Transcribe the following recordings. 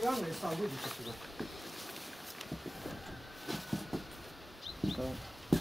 Анну и сам выйдите сюда. Так.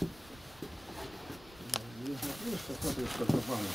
Видишь, смотри, сколько банок.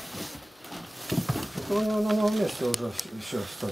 Это у него на месте уже еще что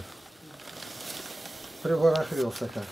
Прибарахлился как.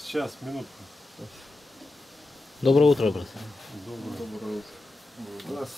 Сейчас, минутку. Доброе утро, брат. У нас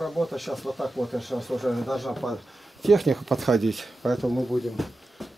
работа сейчас вот так вот, сейчас уже должна по техника подходить, поэтому мы будем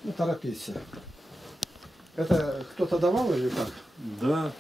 ну, торопиться. Это кто-то давал или как? Да,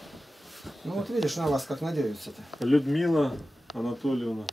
Ну вот видишь, на вас как надеются-то. Людмила Анатольевна.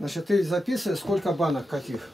Значит, ты записывай, сколько банок каких.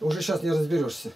Уже сейчас не разберешься.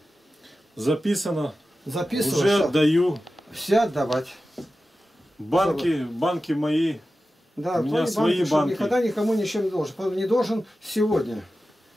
Записано. Записывай, Уже все, отдаю. все отдавать. Банки, банки мои. Да, У меня свои банки, банки. Никогда никому ничем не должен. Не должен сегодня.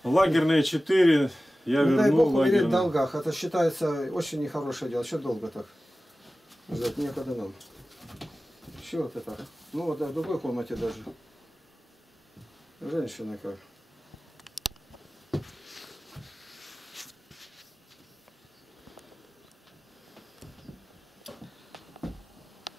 Лагерные 4. Я не дай вернул бог умереть в долгах. Это считается очень нехорошее дело. Еще долго так. Ждать некогда нам. Чего ты так? Ну вот, да, в другой комнате даже. Женщина как.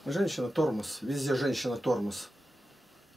Женщина тормоз. Везде женщина тормоз.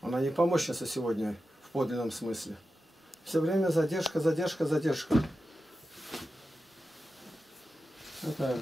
Она не помощница сегодня в подлинном смысле. Все время задержка, задержка, задержка. Это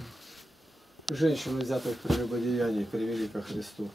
женщину, взятых при прелюбодеянии, привели ко Христу.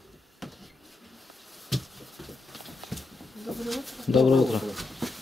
Доброе утро. Доброе утро.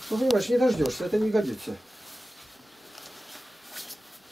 Ну, понимаешь, не дождешься, это не годится.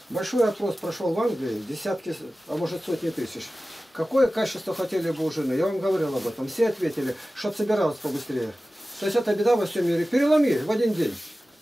Большой опрос прошел в Англии, десятки, а может сотни тысяч. Какое качество хотели бы у жены? Я вам говорил об этом. Все ответили, чтоб собиралась побыстрее. То есть это беда во всем мире. Переломи в один день.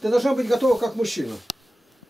Ты должна быть готова как мужчина.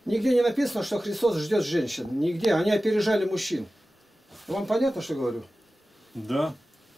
Нигде не написано, что Христос ждет женщин. Нигде. Они опережали мужчин. Вам понятно, что говорю? Да.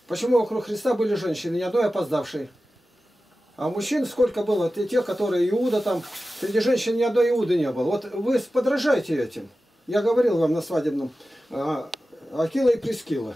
Почему вокруг Христа были женщины, ни одной опоздавшей? А мужчин сколько было? Те, тех, которые Иуда там, среди женщин ни одной Иуды не было. Вот вы подражайте этим. Я говорил вам на свадебном, а, Акила и Прескила.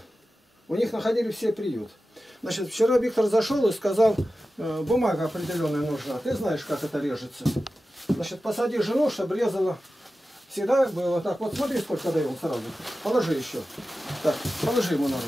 У них находили все приют. Значит, вчера Виктор зашел и сказал, «Э, бумага определенная нужна. Ты знаешь, как это режется. Значит, посади жену, чтобы резала. Всегда было так. Вот смотри, сколько даю сразу. Положи еще. Так, положи ему на руку.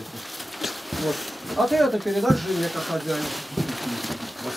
Вот. А ты это передашь жене, как хозяин.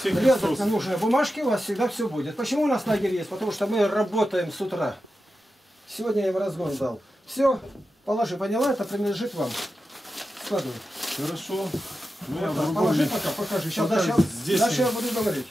Резать на нужные бумажки у вас всегда все будет. Почему у нас лагерь есть? Потому что мы работаем с утра. Сегодня я им разгон дал. Все, положи, поняла, это принадлежит вам. Складывай. Хорошо. Ну, Вот так, положи месте. пока, покажи. Сейчас Пока дальше, здесь дальше я буду говорить.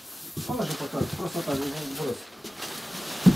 Положи пока, просто так, ну, брось.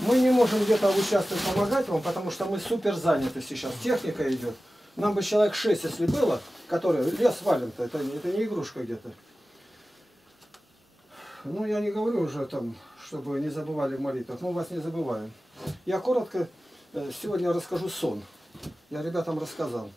Мы не можем где-то участвовать, помогать вам, потому что мы супер заняты сейчас. Техника идет. Нам бы человек 6, если было, которые лес валим-то, это, это не игрушка где-то. Ну, я не говорю уже там, чтобы не забывали в молитвах. Мы вас не забываем. Я коротко э, сегодня расскажу сон. Я ребятам рассказал.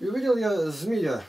И увидел я змея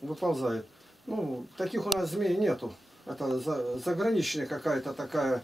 выползает. Ну, таких у нас змей нету. Это за- заграничная какая-то такая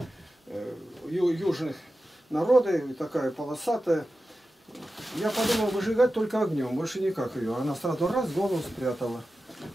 э, ю- южных народы, такая полосатая. Я подумал, выжигать только огнем, больше никак ее. Она сразу раз голову спрятала.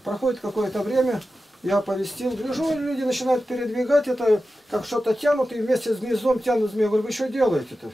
Проходит какое-то время, я оповестил, гляжу, люди начинают передвигать это, как что-то тянут, и вместе с гнездом тянут змею. Говорю, вы что делаете-то?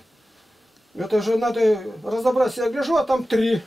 Это же надо разобраться. Я гляжу, а там три.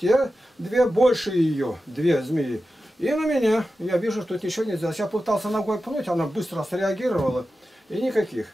Те две больше ее, две змеи. И на меня. Я вижу, что тут ничего нельзя. Я пытался ногой пнуть, она быстро среагировала. И никаких.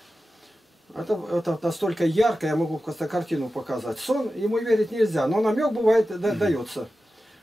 Это, это настолько ярко, я могу просто картину показать. Сон, ему верить нельзя, но намек бывает, да- дается.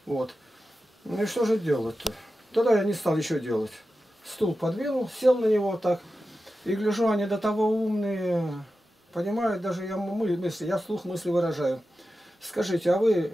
Вот. Ну и что же делать-то? Тогда я не стал еще делать. Стул подвинул, сел на него так. И гляжу, они до того умные. Понимают, даже я мы- мысли, я вслух мысли выражаю. Скажите, а вы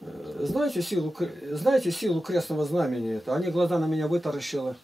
э, знаете силу, знаете силу крестного знамени? Это? Они глаза на меня вытаращило.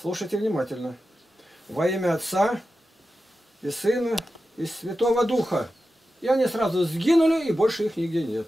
Слушайте внимательно. Во имя Отца и Сына и Святого Духа. И они сразу сгинули, и больше их нигде нет.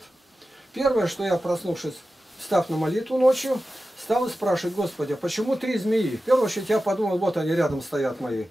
Первое, что я, проснувшись, став на молитву ночью, стал спрашивать, Господи, а почему три змеи? В первую очередь я подумал, вот они рядом стоят мои.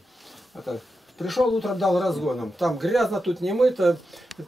Это, пришел утром, дал разгоном. Там грязно, тут не мыто,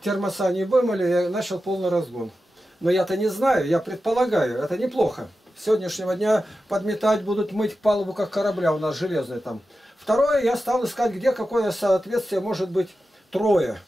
термоса не вымыли, я начал полный разгон. Но я-то не знаю, я предполагаю, это неплохо. С сегодняшнего дня подметать будут, мыть палубу, как корабля у нас железный там. Второе, я стал искать, где какое соответствие может быть трое.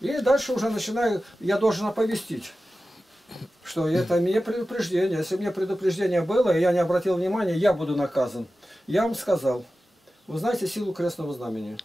И дальше уже начинаю, я должен оповестить, что это мне предупреждение. Если мне предупреждение было, и я не обратил внимания, я буду наказан. Я вам сказал, вы знаете силу крестного знамени.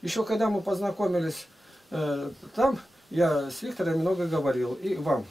Еще когда мы познакомились э, там, я с Виктором много говорил, и вам.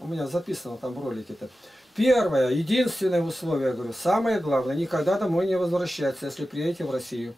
У меня записано там в ролике-то. Первое, единственное условие, я говорю, самое главное, никогда домой не возвращаться, если приедете в Россию.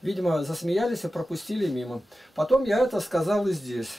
Видимо, засмеялись и пропустили мимо. Потом я это сказал и здесь.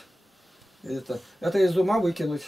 Это, это из ума выкинуть.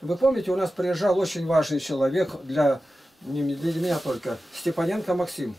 Вы помните, у нас приезжал очень важный человек для, для меня только, Степаненко Максим.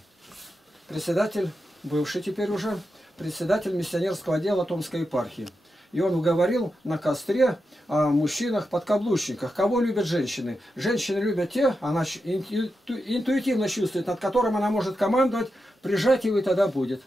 Председатель, бывший теперь уже, председатель миссионерского отдела Томской епархии. И он говорил на костре о мужчинах-подкаблучниках. Кого любят женщины? Женщины любят те, она интуитивно чувствует, над которым она может командовать, прижать его и тогда будет.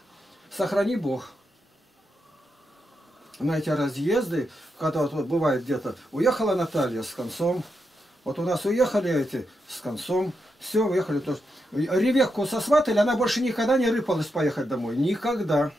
Сохрани Бог. На эти разъезды, когда вот бывает где-то, уехала Наталья с концом, вот у нас уехали эти с концом, все, уехали. То Ревекку сосватали, она больше никогда не рыпалась поехать домой. Никогда.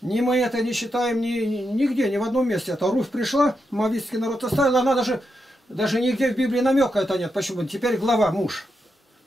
Ни мы это не считаем ни, ни, нигде, ни в одном месте. Это Руфь пришла, мавийский народ оставила, она даже, даже нигде в Библии намека это нет. Почему? Теперь глава, муж.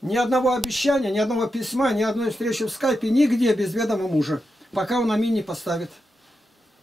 Ни одного обещания, ни одного письма, ни одной встречи в скайпе, нигде без ведома мужа. Пока он аминь не поставит.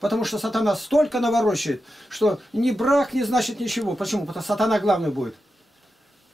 Потому что сатана столько наворочает, что ни брак не значит ничего. Почему? Потому что сатана главный будет.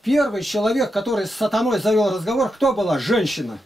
Первый человек, который с сатаной завел разговор, кто была? Женщина.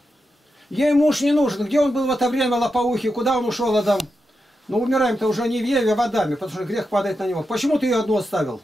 Ей муж не нужен. Где он был в это время лопоухий? Куда он ушел, Адам? Ну, умираем-то уже не в Еве, а в Адаме, потому что грех падает на него. Почему ты ее одну оставил?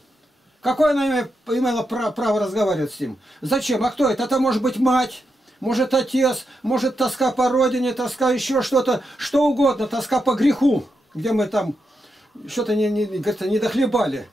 Какое она имела право разговаривать с ним? Зачем? А кто это? Это может быть мать, может отец, может тоска по родине, тоска еще что-то, что угодно, тоска по греху, где мы там что-то не, не, не дохлебали.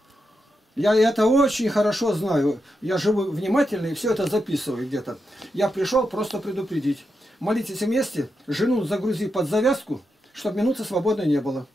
Я это очень хорошо знаю. Я живу внимательно и все это записываю где-то. Я пришел просто предупредить. Молитесь вместе, жену загрузи под завязку, чтобы минуты свободной не было.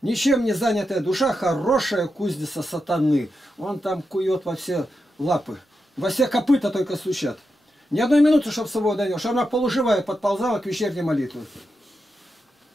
Ничем не занятая душа, хорошая кузница сатаны. Он там кует во все лапы. Во все копыта только стучат. Ни одной минуты, чтобы свобода не чтобы она полуживая подползала к вечерней молитве.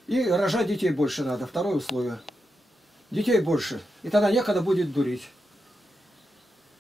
И рожать детей больше надо. Второе условие. Детей больше. И тогда некогда будет дурить.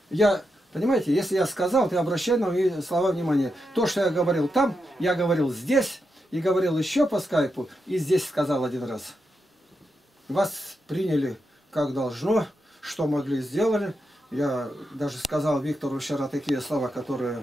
Я Понимаете, если я сказал, ты обращай на слова внимание. То, что я говорил там, я говорил здесь, и говорил еще по скайпу, и здесь сказал один раз. Вас приняли как должно, что могли, сделали. Я даже сказал Виктору вчера такие слова, которые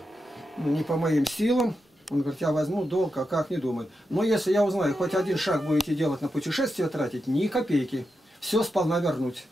не по моим силам. Он говорит, я возьму долг, а как не думать. Но если я узнаю, хоть один шаг будете делать на путешествие тратить, ни копейки. Все сполна вернуть.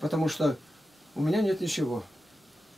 Потому что у меня нет ничего.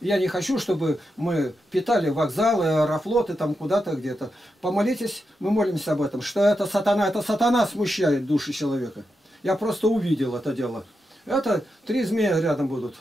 Я не хочу, чтобы мы питали вокзалы, аэрофлоты там куда-то где-то. Помолитесь, мы молимся об этом, что это сатана, это сатана смущает души человека. Я просто увидел это дело. Это три змея рядом будут.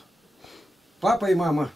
Папа и мама,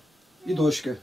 и дочка.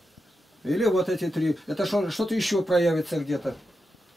Или вот эти три. Это что-то еще проявится где-то.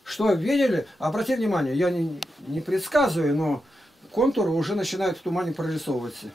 Что, видели? Обратите внимание, я не, не предсказываю, но контуры уже начинают в тумане прорисовываться.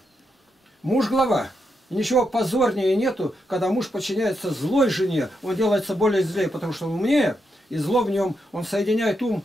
Муж глава. Ничего позорнее нету, когда муж подчиняется злой жене, он делается более злее, потому что он умнее, и зло в нем, он соединяет ум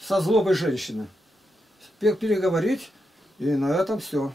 со злобой женщины. Переговорить, и на этом все.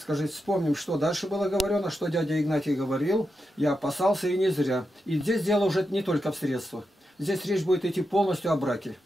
Скажите, вспомним, что дальше было говорено, что дядя Игнатий говорил. Я опасался и не зря. И здесь дело уже не только в средствах. Здесь речь будет идти полностью о браке.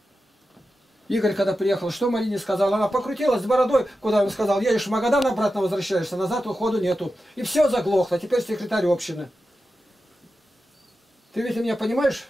Игорь, когда приехал, что Марине сказал? Она покрутилась с бородой, куда он сказал, едешь в Магадан, обратно возвращаешься, назад уходу нету. И все заглохло, теперь секретарь общины. Ты ведь меня понимаешь?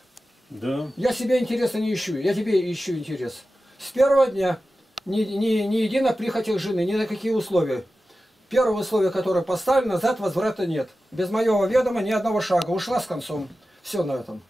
Да. Я себе интереса не ищу, я тебе ищу интерес. С первого дня ни, ни, ни едино прихотях жены, ни на какие условия. Первое условие, которое поставлено, назад возврата нет. Без моего ведома ни одного шага. Ушла с концом. Все на этом.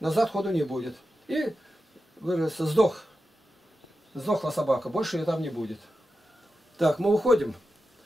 Назад ходу не будет. И, говорится, сдох Сдохла собака, больше ее там не будет. Так, мы уходим.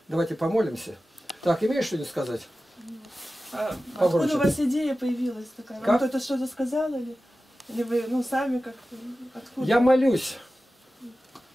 Давайте помолимся. Так, имеешь что-нибудь сказать? А, откуда у вас идея появилась такая? Как? Вам кто-то что-то сказал или, или вы ну, сами как откуда? Я молюсь.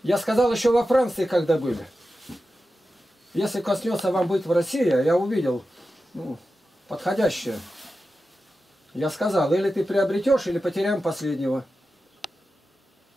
Я сказал еще во Франции, когда были. Если коснется вам быть в России, я увидел ну, подходящее. Я сказал, или ты приобретешь, или потеряем последнего.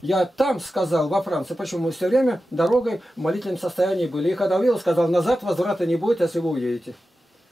Я там сказал, во Франции, почему мы все время дорогой в молитвенном состоянии были. И когда увидел, сказал, назад возврата не будет, если вы уедете.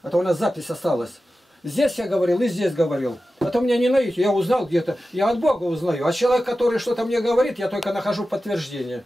А то у нас запись осталась. Здесь я говорил и здесь говорил. А то меня не найти, я узнал где-то. Я от Бога узнаю. А человек, который что-то мне говорит, я только нахожу подтверждение.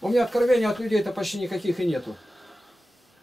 У меня откровения от людей-то почти никаких и нету.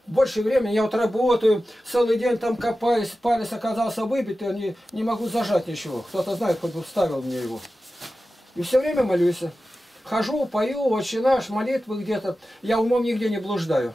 Больше времени я вот работаю, целый день там копаюсь, палец оказался выбит, я не, не могу зажать ничего. Кто-то знает, кто вставил мне его. И все время молюсь. Хожу, пою, отче наш, молитвы где-то. Я умом нигде не блуждаю.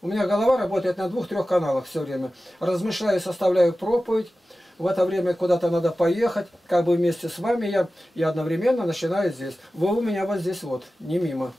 У меня голова работает на двух-трех каналах все время. Размышляю, составляю проповедь. В это время куда-то надо поехать, как бы вместе с вами я, я одновременно начинаю здесь. Вы у меня вот здесь вот, не мимо.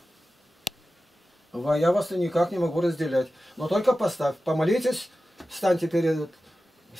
Я вас никак не могу разделять. Но только поставь, помолитесь, встаньте перед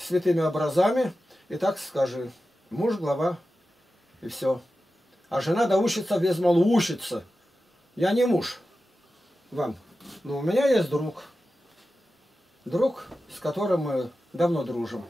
святыми образами и так скажи. Муж, глава, и все. А жена да учится без малу учится. Я не муж вам, но у меня есть друг друг, с которым мы давно дружим.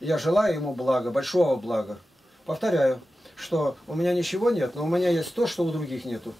Я желаю ему блага, большого блага. Повторяю, что у меня ничего нет, но у меня есть то, что у других нету.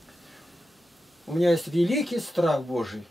У меня есть великий страх Божий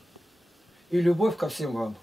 и любовь ко всем вам.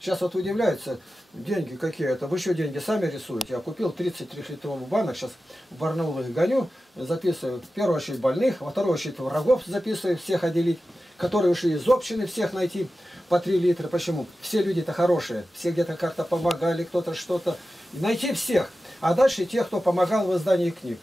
Сейчас вот удивляются, деньги какие это. Вы еще деньги сами рисуете. Я купил 33 литровых банок, сейчас в Барнаул их гоню, записываю в первую очередь больных, во вторую очередь врагов записываю, всех отделить, которые ушли из общины, всех найти по 3 литра. Почему? Все люди-то хорошие, все где-то как-то помогали, кто-то что-то. Найти всех. А дальше тех, кто помогал в издании книг.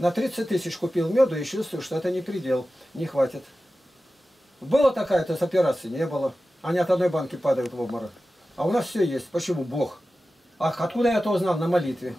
На 30 тысяч купил меду и чувствую, что это не предел, не хватит. Была такая-то операция? Не было. Они от одной банки падают в обморок. А у нас все есть. Почему? Бог. Ах, откуда я это узнал? На молитве.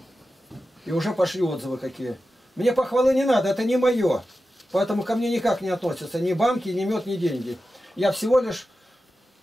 И уже пошли отзывы какие. Мне похвалы не надо, это не мое. Поэтому ко мне никак не относятся ни банки, ни мед, ни деньги. Я всего лишь,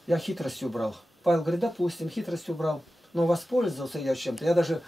я хитростью брал. Павел говорит, допустим, хитростью брал. Но воспользовался я чем-то. Я даже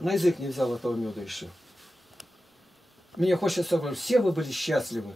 на язык не взял этого меда еще. Мне хочется говорить, все вы были счастливы.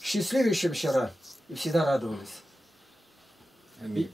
Счастливее, чем вчера. И всегда радовались. Аминь.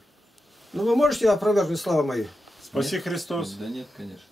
Ну вы можете опровергнуть слова мои? Спаси Нет? Христос. Да нет, конечно.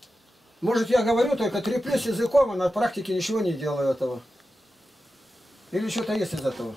Может я говорю только треплюсь языком, а на практике ничего не делаю этого. Или что-то есть из этого?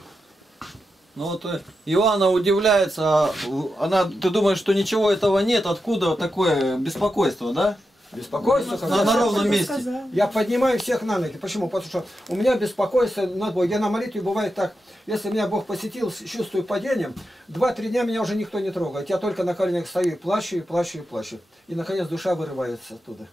Ну вот э, Иоанна удивляется, а, она, ты думаешь, что ничего этого нет, откуда такое беспокойство, да? Беспокойство? На- на ровном месте. Я поднимаю всех на ноги. Почему? Потому что у меня беспокойство над Богом. Я на молитве бывает так, если меня Бог посетил, чувствую падением, два-три дня меня уже никто не трогает. Я только на коленях стою и плачу, и плачу, и плачу. И, наконец, душа вырывается оттуда.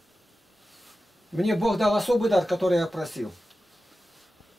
Мне Бог дал особый дар, который я просил.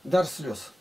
Дар слез.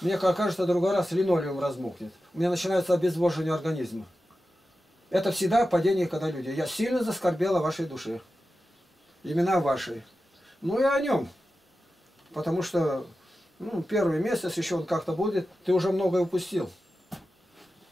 Мне кажется, другой раз линолеум размокнет. У меня начинается обезвоживание организма. Это всегда падение, когда люди. Я сильно заскорбела вашей душе. Имена вашей. Ну и о нем. Потому что ну, первый месяц еще он как-то будет, ты уже многое упустил.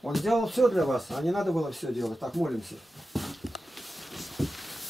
Он сделал все для вас, а не надо было все делать. Так, молимся.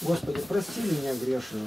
Господи, прости меня грешную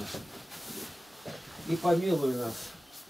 и помилуй нас.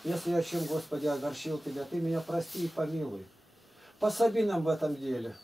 Если я чем, Господи, огорчил Тебя, Ты меня прости и помилуй. Пособи нам в этом деле,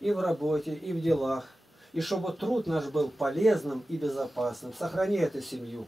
и в работе, и в делах, и чтобы труд наш был полезным и безопасным. Сохрани эту семью.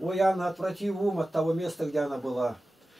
Ой, Анна, отврати ум от того места, где она была.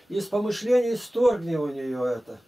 Из помышлений сторгни у нее это.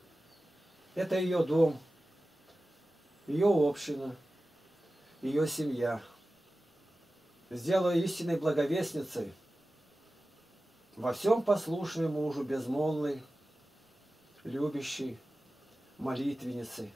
Это ее дом, ее община, ее семья. Сделай истинной благовестницей, во всем послушной мужу, безмолвной, любящей, молитвенницей.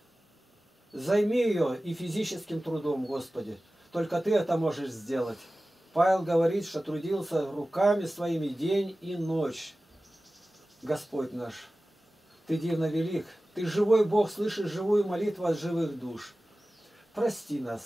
Займи ее и физическим трудом, Господи. Только Ты это можешь сделать. Павел говорит, что трудился руками своими день и ночь. Господь наш, Ты дивно велик. Ты живой Бог, слышишь живую молитву от живых душ. Прости нас.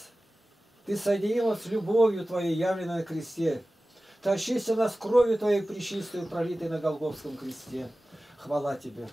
Ты соединил нас с любовью Твоей, явленной на кресте. Ты очистил нас кровью Твоей пречистую, пролитой на Голгофском кресте. Хвала Тебе.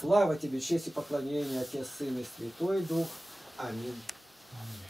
Слава Тебе, честь и поклонение, Отец, Сын и Святой Дух. Аминь.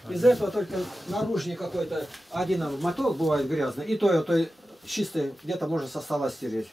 Из этого только наружный какой-то один моток бывает грязный, и то, и то чистый, где-то можно со стола стереть.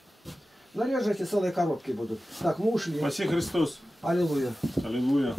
Нарежете, целые коробки будут. Так, мы ушли. Спаси Христос. Аллилуйя. Аллилуйя.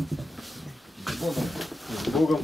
Богом. С Богом.